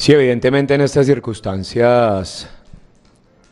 Sí, evidentemente en estas circunstancias,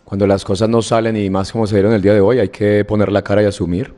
cuando las cosas no salen y más como se dieron el día de hoy, hay que poner la cara y asumir.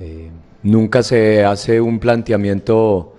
Eh, nunca se hace un planteamiento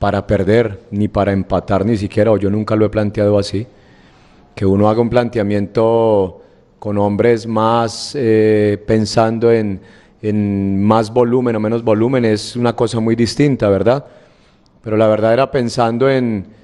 para perder, ni para empatar ni siquiera, o yo nunca lo he planteado así. Que uno haga un planteamiento con hombres más eh, pensando en, en más volumen o menos volumen es una cosa muy distinta, ¿verdad? Pero la verdad era pensando en,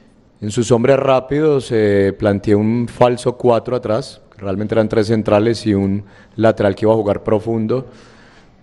en sus hombres rápidos, eh, planteé un falso 4 atrás, realmente eran tres centrales y un lateral que iba a jugar profundo,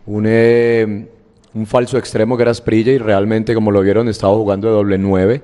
un, eh, un falso extremo que era Sprilla y realmente como lo vieron estaba jugando de doble 9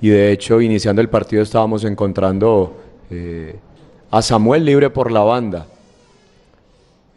y de hecho iniciando el partido estábamos encontrando eh, a Samuel libre por la banda.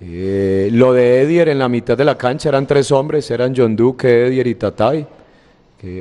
Eh, lo de Edier en la mitad de la cancha eran tres hombres, eran John Duque, Edier y Tatay,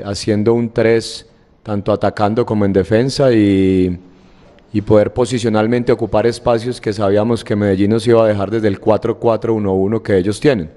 haciendo un 3 tanto atacando como en defensa y, y, poder posicionalmente ocupar espacios que sabíamos que Medellín nos iba a dejar desde el 4-4-1-1 que ellos tienen.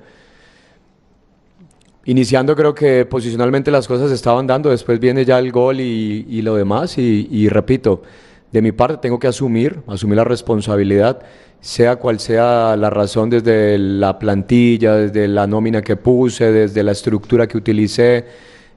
Iniciando creo que posicionalmente las cosas se estaban dando, después viene ya el gol y, y lo demás y, y repito, de mi parte tengo que asumir, asumir la responsabilidad sea cual sea la razón desde la plantilla, desde la nómina que puse, desde la estructura que utilicé,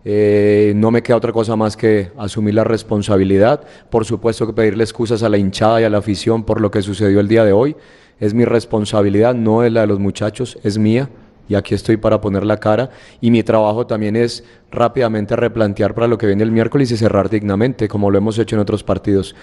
eh, no me queda otra cosa más que asumir la responsabilidad. Por supuesto que pedirle excusas a la hinchada y a la afición por lo que sucedió el día de hoy. Es mi responsabilidad, no es la de los muchachos, es mía. Y aquí estoy para poner la cara. Y mi trabajo también es rápidamente replantear para lo que viene el miércoles y cerrar dignamente, como lo hemos hecho en otros partidos.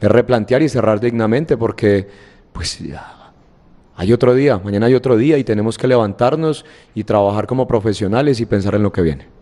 Es replantear y cerrar dignamente porque pues hay otro día, mañana hay otro día y tenemos que levantarnos y trabajar como profesionales y pensar en lo que viene.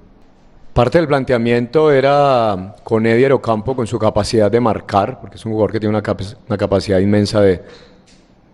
Parte del planteamiento era con Edier Ocampo, con su capacidad de marcar, porque es un jugador que tiene una, una capacidad inmensa de,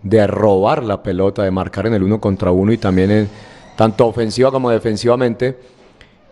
de, robar la pelota, de marcar en el uno contra uno y también en, tanto ofensiva como defensivamente.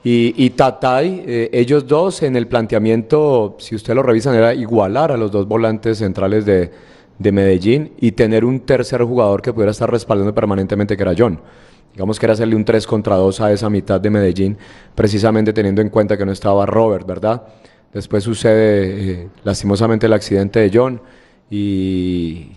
Y, y Tatay, eh, ellos dos en el planteamiento, si ustedes lo revisan, era igualar a los dos volantes centrales de, de Medellín y tener un tercer jugador que pudiera estar respaldando permanentemente, que era John. Digamos que era hacerle un 3 contra 2 a esa mitad de Medellín, precisamente teniendo en cuenta que no estaba Robert, ¿verdad? Después sucede eh, lastimosamente el accidente de John y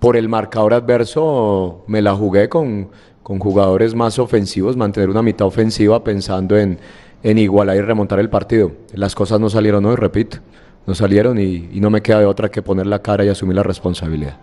por el marcador adverso me la jugué con, con jugadores más ofensivos, mantener una mitad ofensiva pensando en, en igualar y remontar el partido. Las cosas no salieron hoy, repito no salieron y, y, no me queda de otra que poner la cara y asumir la responsabilidad.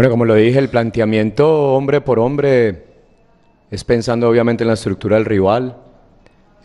Bueno, como lo dije, el planteamiento hombre por hombre es pensando obviamente en la estructura del rival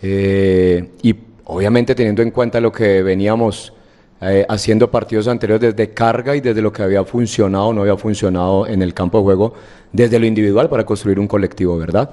eh, y obviamente teniendo en cuenta lo que veníamos eh, haciendo partidos anteriores desde carga y desde lo que había funcionado o no había funcionado en el campo de juego, desde lo individual para construir un colectivo, ¿verdad?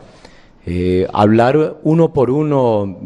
Eh, hablar uno por uno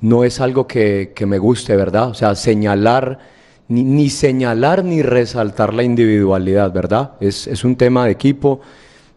no es algo que, me guste, ¿verdad? O sea, señalar, ni, señalar ni resaltar la individualidad, ¿verdad? Es, un tema de equipo,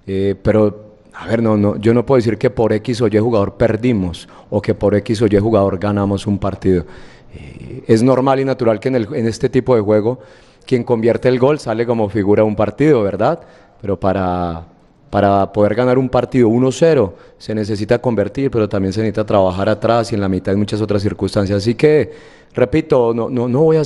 eh, pero, a ver, no, no, yo no puedo decir que por X o Y jugador perdimos o que por X o Y jugador ganamos un partido. Eh, es normal y natural que en, en este tipo de juego quien convierte el gol sale como figura de un partido, ¿verdad? Pero para, para poder ganar un partido 1-0 se necesita convertir, pero también se necesita trabajar atrás y en la mitad de muchas otras circunstancias. Así que, repito, no, no, no voy a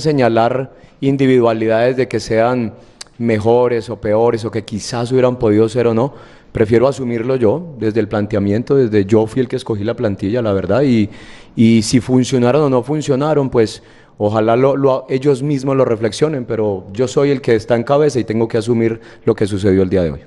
señalar individualidades de que sean mejores o peores o que quizás hubieran podido ser o no. Prefiero asumirlo yo desde el planteamiento, desde yo fui el que escogí la plantilla, la verdad, y, y si funcionaron o no funcionaron, pues ojalá lo, ellos mismos lo reflexionen, pero yo soy el que está en cabeza y tengo que asumir lo que sucedió el día de hoy.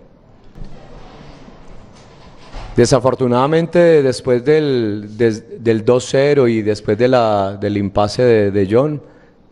Desafortunadamente, después del, del 2-0 y después de la, del impasse de, John,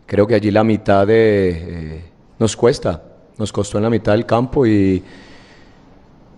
creo que allí la mitad de, eh, nos cuesta, nos costó en la mitad del campo y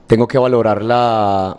tengo que valorarla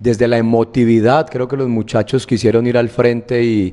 desde la emotividad. Creo que los muchachos quisieron ir al frente y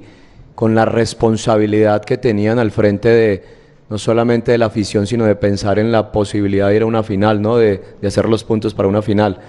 con la responsabilidad que tenían al frente de no solamente de la afición, sino de pensar en la posibilidad de ir a una final, ¿no? de, de hacer los puntos para una final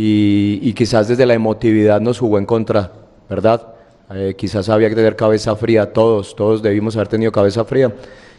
y, quizás desde la emotividad nos jugó en contra, ¿verdad? Eh, quizás había que tener cabeza fría, todos, todos debimos haber tenido cabeza fría,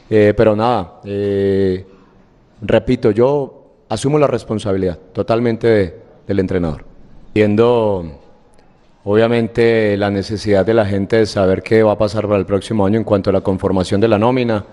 eh, pero nada, eh, repito, yo asumo la responsabilidad totalmente del entrenador. Viendo Obviamente la necesidad de la gente de saber qué va a pasar para el próximo año en cuanto a la conformación de la nómina,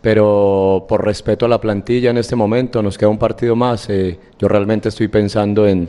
pero por respeto a la plantilla en este momento nos queda un partido más. Eh, yo realmente estoy pensando en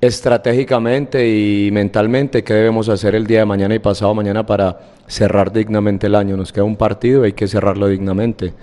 estratégicamente y mentalmente qué debemos hacer el día de mañana y pasado mañana para cerrar dignamente el año. Nos queda un partido y hay que cerrarlo dignamente.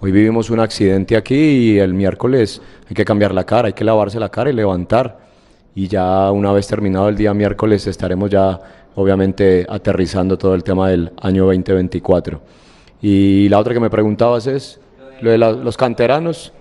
Hoy vivimos un accidente aquí y el miércoles hay que cambiar la cara, hay que lavarse la cara y levantar. Y ya una vez terminado el día miércoles estaremos ya obviamente aterrizando todo el tema del año 2024. Y la otra que me preguntabas es lo de los canteranos.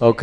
Ok.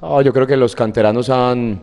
Oh, yo creo que los canteranos han...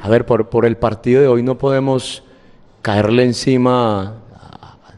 A ver, por, por el partido de hoy no podemos caerle encima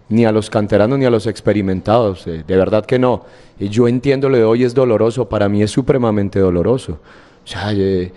ni a los canteranos ni a los experimentados, eh, de verdad que no. Yo entiendo lo de hoy es doloroso, para mí es supremamente doloroso. O sea, eh,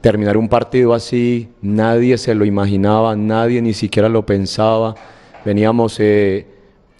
terminar un partido así, nadie se lo imaginaba, nadie ni siquiera lo pensaba. Veníamos eh,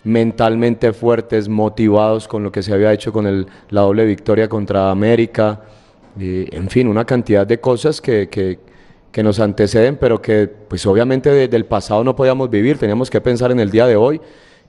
mentalmente fuertes, motivados con lo que se había hecho con el, la doble victoria contra América. en fin, una cantidad de cosas que, que nos anteceden, pero que pues obviamente desde el pasado no podíamos vivir, teníamos que pensar en el día de hoy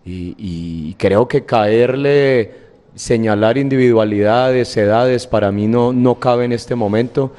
y, creo que caerle, señalar individualidades, edades, para mí no, no cabe en este momento.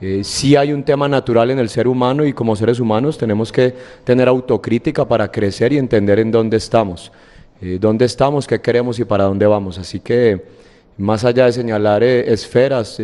Eh, sí hay un tema natural en el ser humano y como seres humanos tenemos que tener autocrítica para crecer y entender en dónde estamos, eh, dónde estamos, qué queremos y para dónde vamos. Así que más allá de señalar eh, esferas,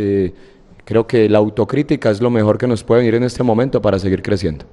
Creo que la autocrítica es lo mejor que nos puede venir en este momento para seguir creciendo.